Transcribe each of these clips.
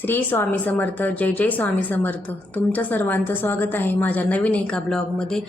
श्री स्वामी समर्थ जय जय स्वामी समर्थ. तुमच्या सर्वांचं स्वागत आहे माझ्या नवीन एका ब्लॉगमध्ये.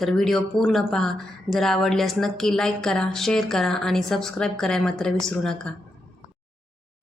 तर व्हिडिओ पूर्ण पहा. जर आवडल्यास नक्की लाईक करा शेअर करा आणि सबस्क्राईब करायला मात्र विसरू नका.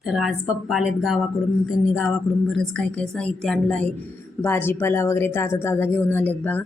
तर आज पप्पा आलेत गावाकडून. त्यांनी गावाकडून बरंच काय काय साहित्य आणलं आहे. भाजीपाला वगैरे ताजा ताजा घेऊन आलेत बघा.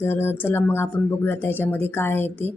तर चला मग आपण बघूया त्याच्यामध्ये काय आहे ते.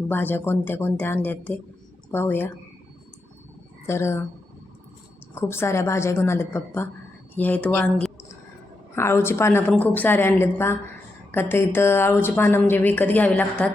भाज्या कोणत्या कोणत्या आणल्यात ते. पाहूया. तर खूप साऱ्या भाज्या घेऊन आलेत पप्पा. ह्या आहेत वांगी. आळूची पानं पण खूप सारे आणलेत पा. का तर इथं आळूची पानं म्हणजे विकत घ्यावी लागतात.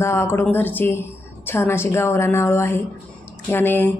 गावाकडून घरची छान अशी गावरान आळू आहे. याने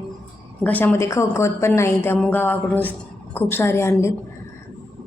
घशामध्ये खवखवत पण नाही त्यामुळे गावाकडूनच खूप सारे आणलेत.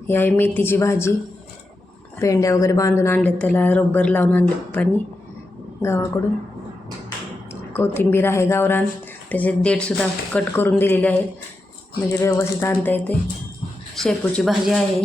ही आहे मेथीची भाजी. पेंड्या वगैरे बांधून आणलेत त्याला रब्बर लावून आणले पप्पांनी गावाकडून. कोथिंबीर आहे गावरान. त्याचे देठसुद्धा कट करून दिलेले आहेत म्हणजे व्यवस्थित आणता येते. शेपूची भाजी आहे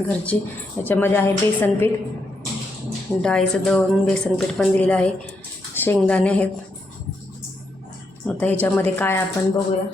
घरची. याच्यामध्ये आहे बेसन पीठ. डाळीचं दळून बेसन पीठ पण दिलेलं आहे. शेंगदाणे आहेत. आता ह्याच्यामध्ये काय आपण बघूया.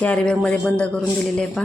कॅरी बॅगमध्ये बंद करून दिलेले आहे पा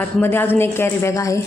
आतमध्ये अजून एक कॅरी बॅग आहे.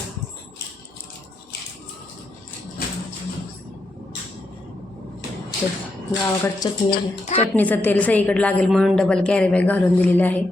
तर गावाकडे चटणी आहे. चटणीचं तेल सगळीकडे लागेल म्हणून डबल कॅरी बॅग घालून दिलेली आहे.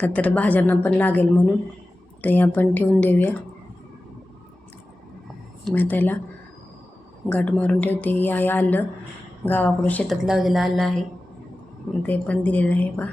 का तर भाज्यांना पण लागेल म्हणून. तर हे आपण ठेवून देऊया. मग त्याला गाठ मारून ठेवते. हे आलं. गावाकडून शेतात लावलेलं आलं आहे. ते पण दिलेलं आहे बा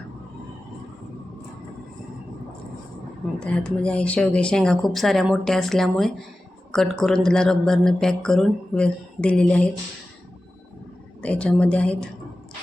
त्यात म्हणजे आहे शेवगे शेंगा खूप साऱ्या मोठ्या असल्यामुळे कट करून त्याला रब्बरनं पॅक करून वे दिलेले आहेत. त्याच्यामध्ये आहेत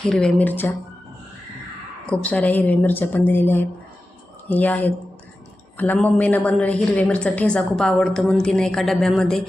हिरव्या मिरच्या. खूप साऱ्या हिरव्या मिरच्या पण दिलेल्या आहेत. हे आहेत. मला मम्मीनं बनवलेल्या हिरव्या मिरचा ठेचा खूप आवडतो म्हणून तिनं एका डब्यामध्ये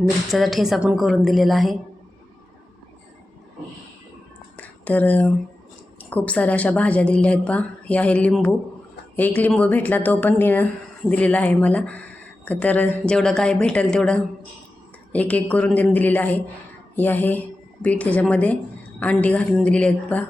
मिरच्याचा ठेचा पण करून दिलेला आहे. तर खूप साऱ्या अशा भाज्या दिलेल्या आहेत पा हे आहे लिंबू. एक लिंबू भेटला तो पण तिनं दिलेला आहे मला. का तर जेवढं काय भेटेल तेवढं एक एक करून देणं दिलेलं आहे. हे आहे पीठ त्याच्यामध्ये अंडी घालून दिलेली आहेत पा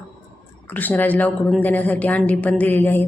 कृष्णराजला उकडून देण्यासाठी अंडी पण दिलेली आहेत.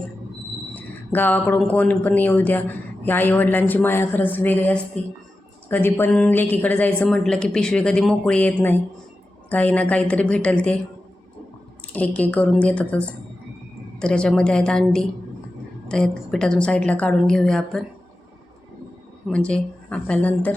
गावाकडून कोणी पण येऊ द्या. या आईवडिलांची माया खरंच वेगळी असते. कधी पण लेकीकडे जायचं म्हटलं की पिशवी कधी मोकळी येत नाही. काही ना काहीतरी भेटेल ते. एक एक करून देतातच. तर याच्यामध्ये आहेत अंडी. तर यात पिठातून साईडला काढून घेऊया आपण. म्हणजे आपल्याला नंतर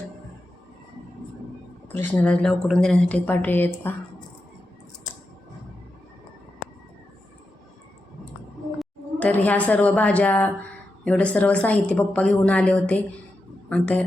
कृष्णराजला उकडून देण्यासाठी पाठवले आहेत का तर ह्या सर्व भाज्या एवढं सर्व साहित्य पप्पा घेऊन आले होते आता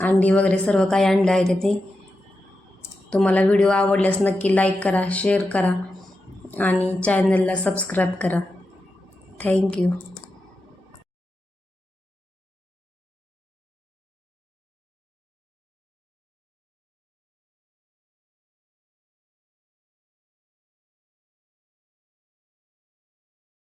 अंडी वगैरे सर्व काही आणलं आहे ते तुम्हाला व्हिडिओ आवडल्यास नक्की लाईक करा शेअर करा आणि चॅनलला सबस्क्राईब करा थँक्यू